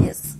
Yes.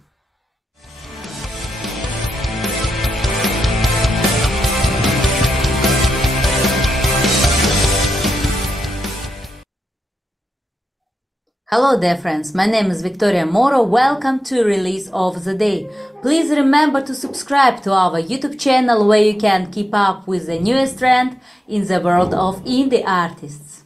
Hello dear friends, my name is Victoria Moro. Welcome to Release of the Day. Please remember to subscribe to our YouTube channel where you can keep up with the newest trend in the world of indie artists.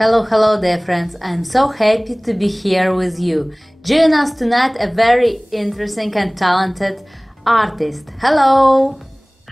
Hello, hello dear friends. I'm so happy to be here with you. Join us tonight a very interesting and talented artist. Hello.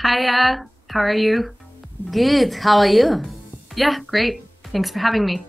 Hiya. How are you? Good. How are you? Yeah, great. Thanks for having me.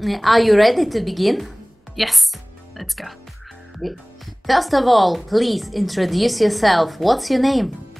Mm, are you ready to begin? Yes. Let's go. First of all, please introduce yourself. What's your name?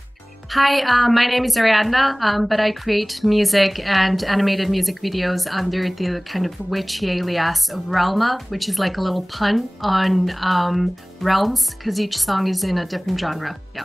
Hi, um, my name is Ariadna, um, but I create music and animated music videos under the kind of witchy alias of Realma, which is like a little pun on um, realms, because each song is in a different genre. Yeah.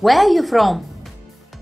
Where are you from?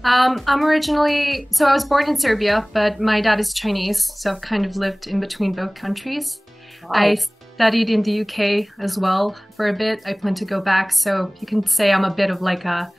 Um, I'm originally, so I was born in Serbia, but my dad is Chinese, so I've kind of lived in between both countries. Wow. I studied in the UK as well for a bit. I plan to go back, so you can say I'm a bit of like a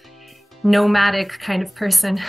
nomadic kind of person.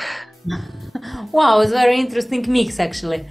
wow, it's a very interesting mix actually.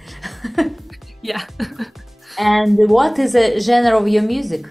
yeah. and what is the genre of your music?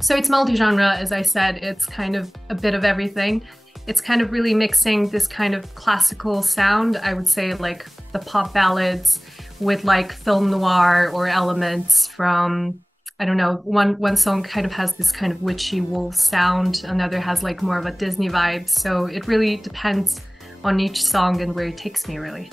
So it's multi-genre, as I said. It's kind of a bit of everything. It's kind of really mixing this kind of classical sound, I would say like the pop ballads with like film noir or elements from I don't know, one one song kind of has this kind of witchy wolf sound, another has like more of a Disney vibe. So it really depends on each song and where it takes me really.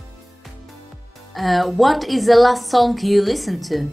Uh, what is the last song you listened to?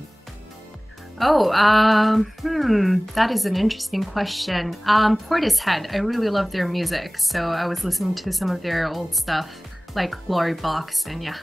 Oh, um, hmm, that is an interesting question. Um, Portishead, I really love their music, so I was listening to some of their old stuff, like Glory Box, and yeah,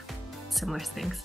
similar things.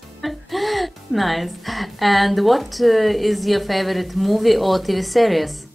nice. And what uh, is your favorite movie or TV series?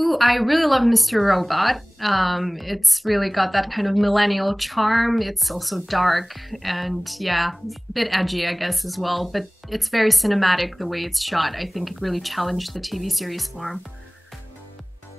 Ooh, I really love Mr. Robot. Um, it's really got that kind of millennial charm. It's also dark and yeah, a bit edgy, I guess, as well. But it's very cinematic the way it's shot. I think it really challenged the TV series form.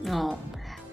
Oh,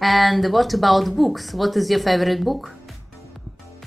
and what about books? What is your favorite book?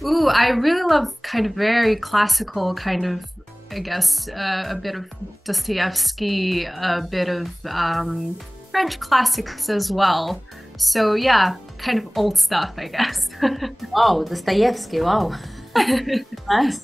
Ooh, I really love kind of very classical kind of, I guess, uh, a bit of Dostoevsky, a bit of um, French classics as well. So yeah, kind of old stuff, I guess. wow, Dostoevsky, wow. nice.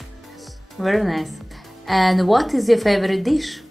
Very nice. And what is your favorite dish?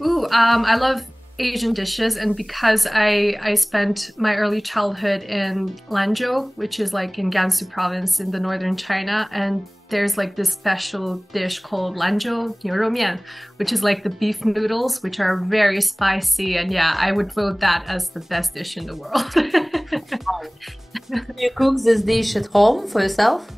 Ooh, um, I love Asian dishes, and because I I spent my early childhood in Lanzhou, which is like in Gansu province in the northern China, and there's like this special dish called Lanzhou Mian, which is like the beef noodles, which are very spicy, and yeah, I would vote that as the best dish in the world. you cook this dish at home for yourself?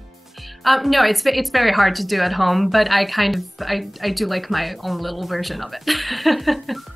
Um, no, it's it's very hard to do at home, but I kind of I, I do like my own little version of it.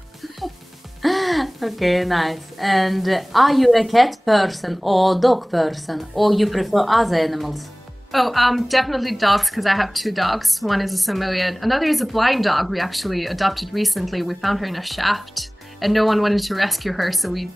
okay, nice. And are you a cat person or dog person, or you prefer other animals? Oh, um, definitely dogs because I have two dogs. One is a Samoyed, another is a blind dog we actually adopted recently. We found her in a shaft, and no one wanted to rescue her, so we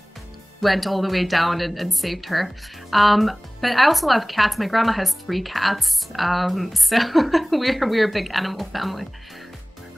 went all the way down and, and saved her. Um, but I also love cats. My grandma has three cats, um, so we're we're a big animal family.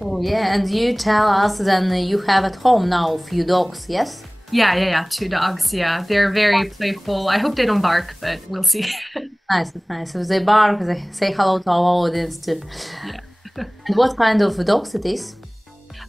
Oh yeah, and you tell us then you have at home now a few dogs, yes? Yeah, yeah, yeah, two dogs. Yeah, they're very playful. I hope they don't bark, but we'll see. nice, nice. If they bark, they say hello to our audience too. Yeah. and what kind of dogs it is?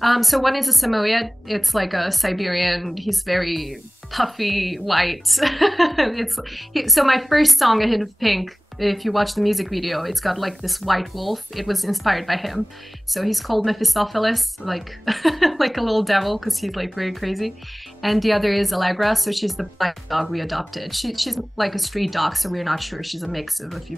Um, so one is a Samoyed. It's like a Siberian. He's very puffy white. it's he, so my first song, A Hint of Pink, if you watch the music video, it's got like this white wolf. It was inspired by him. So he's called Mephistopheles, like like a little devil, because he's like very crazy. And the other is Allegra. So she's the black dog we adopted. She, she's like a street dog, so we're not sure. She's a mix of a few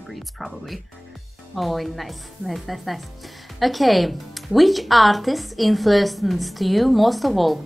breeds, probably. Oh, nice, nice, nice, nice. Okay, which artist influenced you most of all?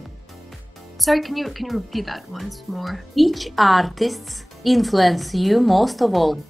Sorry, can you can you repeat that once more? Which artists influence you most of all?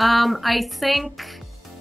Um, I think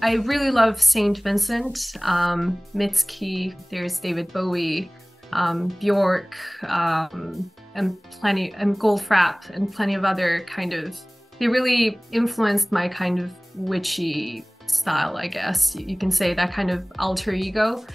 I really love Saint Vincent, um, Mitski. There's David Bowie, um, Bjork, um, and plenty, and Goldfrapp, and plenty of other kind of. They really influenced my kind of witchy style, I guess you, you can say that kind of alter ego.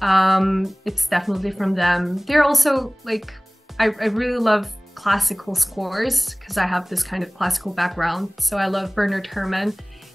Um, it's definitely from them. They're also like I, I really love classical scores because I have this kind of classical background. So I love Bernard Herrmann.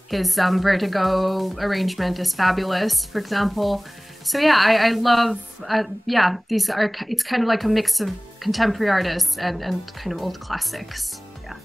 His um, Vertigo arrangement is fabulous, for example. So yeah, I, I love, uh, yeah, these are, it's kind of like a mix of contemporary artists and, and kind of old classics. Yeah.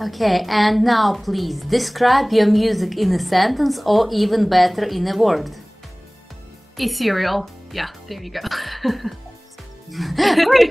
Okay, and now please describe your music in a sentence or even better in a word. Ethereal. Yeah, there you go.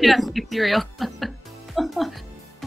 yeah, ethereal.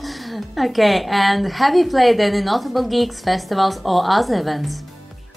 okay, and have you played any notable gigs, festivals, or other events?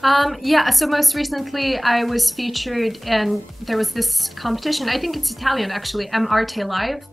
Um, yeah, so most recently I was featured and there was this competition. I think it's Italian actually, M Arte Live.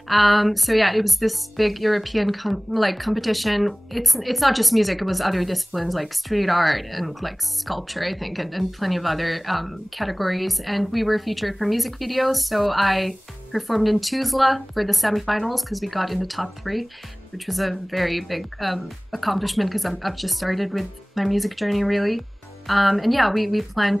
Um, so yeah, it was this big European com- like competition. It's it's not just music; it was other disciplines like street art and like sculpture, I think, and, and plenty of other um, categories. And we were featured for music videos. So I performed in Tuzla for the semifinals because we got in the top three, which was a very big um, accomplishment because I've just started with my music journey really. Um, and yeah, we, we plan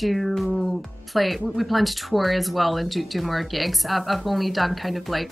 to play, we plan to tour as well and do, do more gigs. I've, I've only done kind of like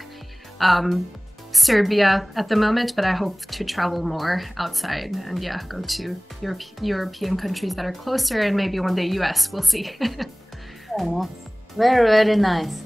um, Serbia at the moment, but I hope to travel more outside and yeah, go to Europe, European countries that are closer and maybe one day US. We'll see. oh, very, very nice.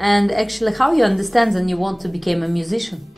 And actually, how you understand and you want to become a musician?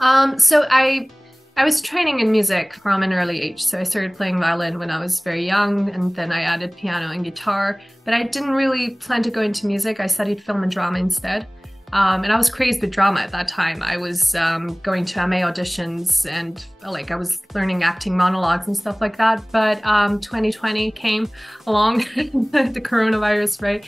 Um, so I I was training in music from an early age. So I started playing violin when I was very young, and then I added piano and guitar. But I didn't really plan to go into music. I studied film and drama instead. Um, and I was crazed with drama at that time. I was um, going to MA auditions and like I was learning acting monologues and stuff like that. But um, 2020 came along, the coronavirus, right?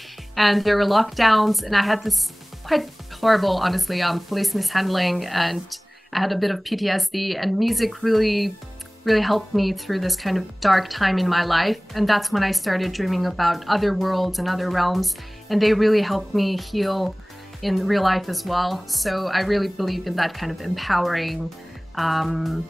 And there were lockdowns, and I had this quite horrible, honestly, um, police mishandling, and I had a bit of PTSD. And music really, really helped me through this kind of dark time in my life. And that's when I started dreaming about other worlds and other realms, and they really helped me heal in real life as well. So I really believe in that kind of empowering, um,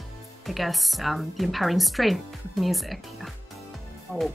I guess, um, the empowering strength of music. Yeah. Oh,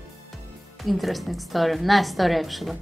interesting story. Nice story, actually.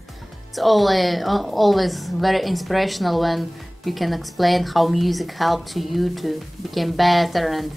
It's all, uh, always very inspirational when you can explain how music helped to you to become better and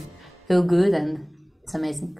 feel good, and it's amazing.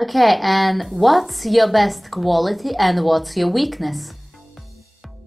Okay, and what's your best quality and what's your weakness?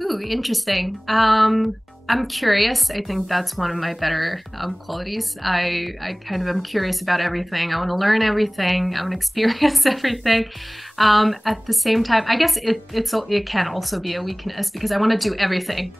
Ooh, interesting. Um, I'm curious. I think that's one of my better um, qualities. I, I kind of am curious about everything. I want to learn everything. I want to experience everything. Um, at the same time, I guess it, it's it can also be a weakness because I want to do everything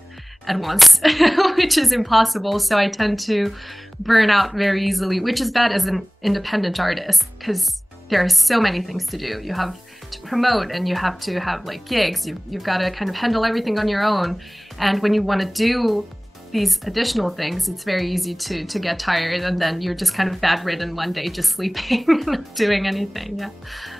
at once, which is impossible. So I tend to burn out very easily, which is bad as an independent artist because there are so many things to do. You have to promote and you have to have like gigs. You've, you've got to kind of handle everything on your own. And when you want to do these additional things, it's very easy to to get tired and then you're just kind of bedridden one day, just sleeping, not doing anything. Yeah.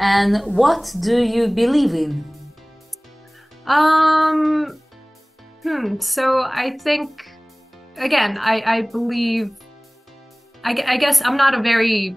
And what do you believe in? Um, hmm. So I think, again, I I believe. I, I guess I'm not a very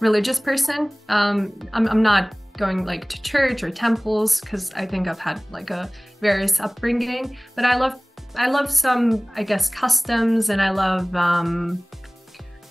religious person. Um, I'm, I'm not going like to church or temples because I think I've had like a various upbringing. But I love I love some I guess customs and I love um,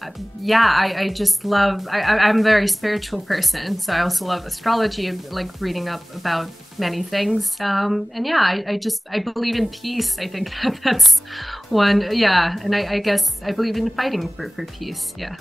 uh, yeah I, I just love I, I'm a very spiritual person so I also love astrology like reading up about many things um, and yeah I, I just I believe in peace I think that's one yeah and I, I guess I believe in fighting for, for peace yeah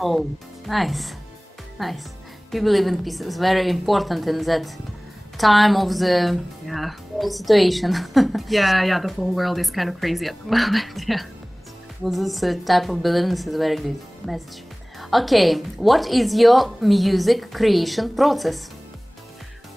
oh nice Nice. we believe in peace. It's very important in that time of the yeah whole situation. yeah, yeah. The whole world is kind of crazy at the moment. Yeah. Well, this uh, type of beliefs is very good message. Okay, what is your music creation process?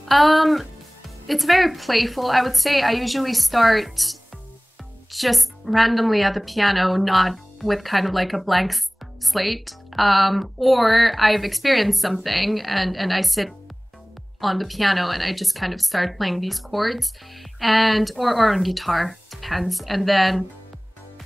Um, it's very playful, I would say. I usually start just randomly at the piano, not with kind of like a blank slate. Um, or I've experienced something and, and I sit on the piano and I just kind of start playing these chords and or, or on guitar, depends. And then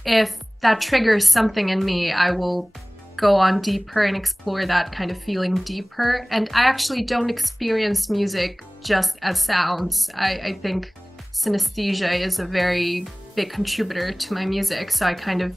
if that triggers something in me, I will go on deeper and explore that kind of feeling deeper. And I actually don't experience music just as sounds. I, I think synesthesia is a very big contributor to my music. So I kind of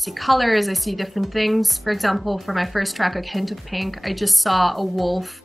see colors, I see different things. For example, for my first track, A Hint of Pink, I just saw a wolf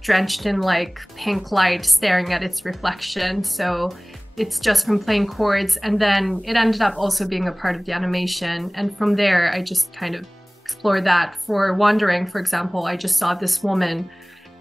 drenched in like pink light staring at its reflection. So it's just from playing chords. And then it ended up also being a part of the animation. And from there, I just kind of explored that. For wandering, for example, I just saw this woman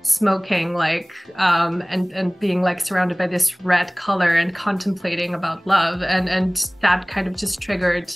smoking like um, and and being like surrounded by this red color and contemplating about love and and that kind of just triggered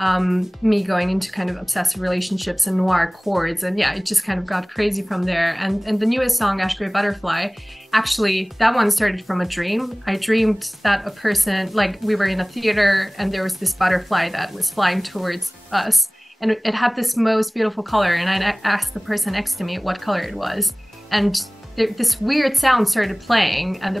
um, me going into kind of obsessive relationships and noir chords. And yeah it just kind of got crazy from there. And and the newest song ash gray butterfly actually that one started from a dream. I dreamed that a person like we were in a theater and there was this butterfly that was flying towards us. And it had this most beautiful color. And I asked the person next to me what color it was, and this weird sound started playing, and the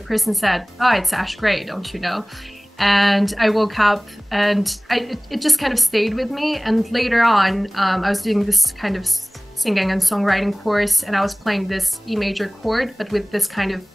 person said, "Oh, it's ash gray, don't you know?" And I woke up, and I, it, it, just kind of stayed with me. And later on, um, I was doing this kind of singing and songwriting course, and I was playing this E major chord, but with this kind of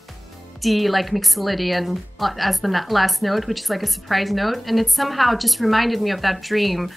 D like mixolydian uh, as the last note, which is like a surprise note. And it somehow just reminded me of that dream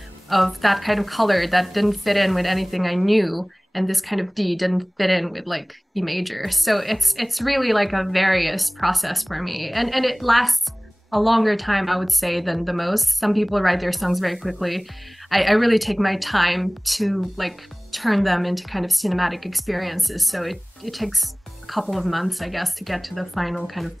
of that kind of color that didn't fit in with anything I knew and this kind of D didn't fit in with like E major. So it's it's really like a various process for me. And and it lasts a longer time, I would say, than the most. Some people write their songs very quickly. I, I really take my time to like turn them into kind of cinematic experiences. So it, it takes a couple of months, I guess, to get to the final kind of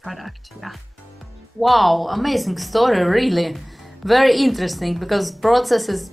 product. Yeah. Wow, amazing story, really. Very interesting because process is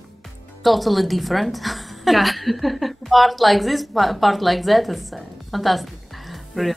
totally different. Yeah. part like this, part like that is uh, fantastic. Really.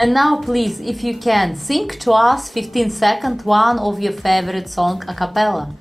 And now, please, if you can, sing to us 15 second one of your favorite song a cappella.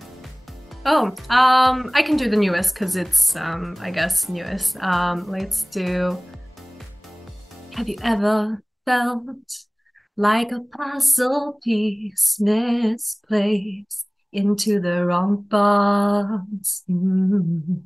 Oh, um, I can do the newest because it's, um, I guess, newest. Um, let's do. Have you ever felt like a puzzle piece misplaced? into the wrong box. Mm.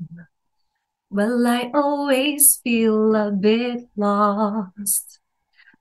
Well, I always feel a bit lost,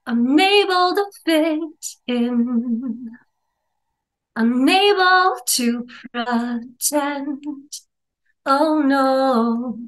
unable to fit in, unable to pretend. Oh no,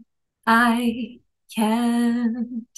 I can't.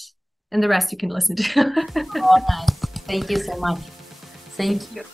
And the rest you can listen to. oh, nice. Thank you so much. Thank, Thank you.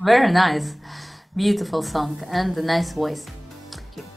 Very nice. Beautiful song and a nice voice.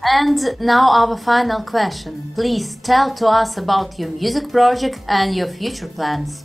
And now our final question. Please tell to us about your music project and your future plans.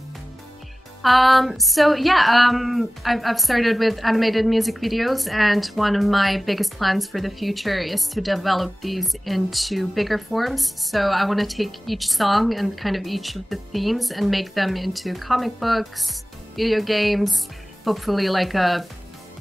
Um, so yeah, um, I've, I've started with animated music videos, and one of my biggest plans for the future is to develop these into bigger forms. So I want to take each song and kind of each of the themes and make them into comic books, video games, hopefully like a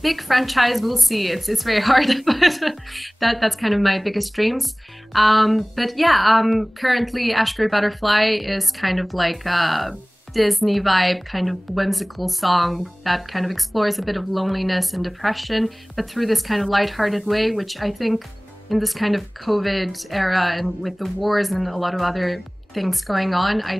big franchise, we'll see. It's it's very hard, but that that's kind of my biggest dreams. Um, but yeah, um, currently Ash Gray Butterfly is kind of like a Disney vibe, kind of whimsical song that kind of explores a bit of loneliness and depression, but through this kind of lighthearted way, which I think in this kind of COVID era and with the wars and a lot of other things going on, I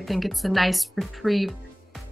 think it's a nice reprieve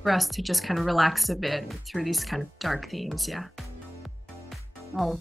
for us to just kind of relax a bit through these kind of dark themes. Yeah. Oh,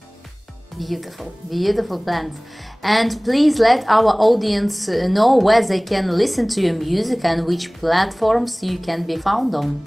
beautiful, beautiful plans. And please let our audience uh, know where they can listen to your music and which platforms you can be found on.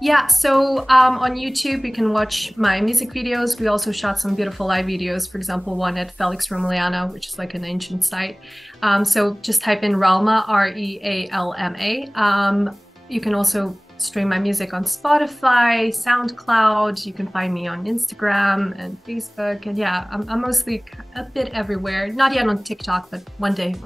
Yeah, so um, on YouTube you can watch my music videos. We also shot some beautiful live videos, for example, one at Felix Romuliana, which is like an ancient site. Um, so just type in Realma, R E A L M A. Um, you can also stream my music on Spotify, SoundCloud. You can find me on Instagram and Facebook. And yeah, I'm, I'm mostly a bit everywhere. Not yet on TikTok, but one day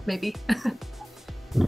maybe.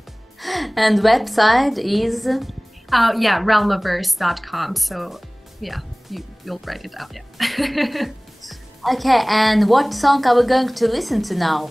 and website is Uh, yeah, realmaverse.com. So yeah, you, you'll write it out. Yeah. okay. And what song are we going to listen to now?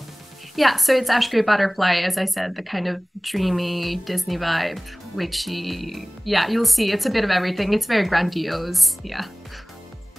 Yeah, so it's Ash Gray Butterfly, as I said, the kind of dreamy Disney vibe, witchy. Yeah, you'll see. It's a bit of everything. It's very grandiose. Yeah.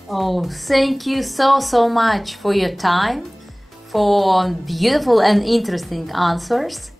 Oh, thank you so, so much for your time, for beautiful and interesting answers.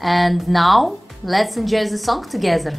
And now, let's enjoy the song together.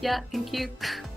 Yeah, thank you.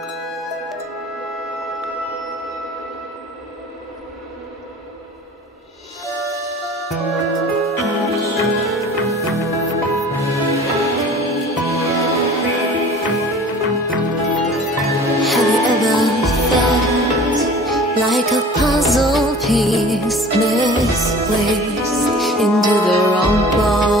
puzzle piece misplaced into the wrong place?